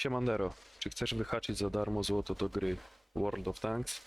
Siemandero, czy chcesz wyhaczyć za darmo złoto do gry World of Tanks?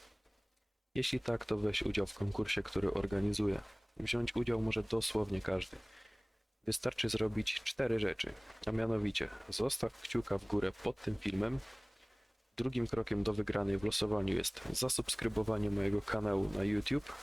Jeśli tak, to weź udział w konkursie, który organizuję. Wziąć udział może dosłownie każdy. Wystarczy zrobić cztery rzeczy, a mianowicie zostaw kciuka w górę pod tym filmem. Drugim krokiem do wygranej w losowaniu jest zasubskrybowanie mojego kanału na YouTube,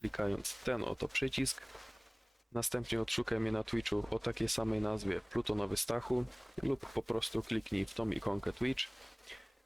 klikając ten oto przycisk. Następnie odszukaj mnie na Twitchu o takiej samej nazwie Plutonowy Stachu lub po prostu kliknij w tą ikonkę Twitch.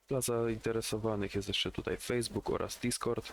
Dla zainteresowanych jest jeszcze tutaj Facebook oraz Discord.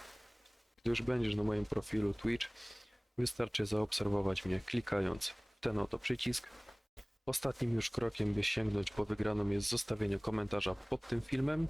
Gdy już będziesz na moim profilu Twitch, wystarczy zaobserwować mnie klikając w ten oto przycisk. Ostatnim już krokiem, by sięgnąć po wygraną jest zostawienie komentarza pod tym filmem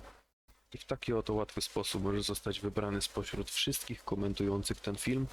i w taki oto łatwy sposób możesz zostać wybrany spośród wszystkich komentujących ten film.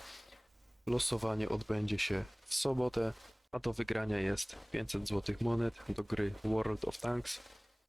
Losowanie odbędzie się w sobotę, a do wygrania jest 500 złotych monet do gry World of Tanks.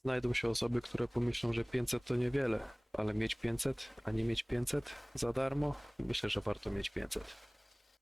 Znajdą się osoby, które pomyślą, że 500 to niewiele, ale mieć 500, a nie mieć 500 za darmo, myślę, że warto mieć 500.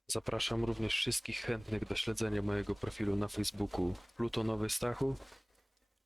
Zapraszam również wszystkich chętnych do śledzenia mojego profilu na Facebooku Plutonowy Stachu.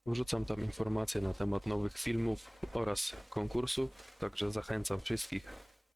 Wrzucam tam informacje na temat nowych filmów oraz konkursów, także zachęcam wszystkich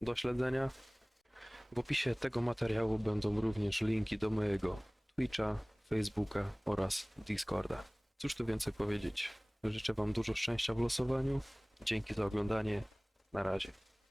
do śledzenia. W opisie tego materiału będą również linki do mojego Twitcha, Facebooka oraz Discorda. Cóż tu więcej powiedzieć? Życzę Wam dużo szczęścia w losowaniu. Dzięki za oglądanie. Na razie.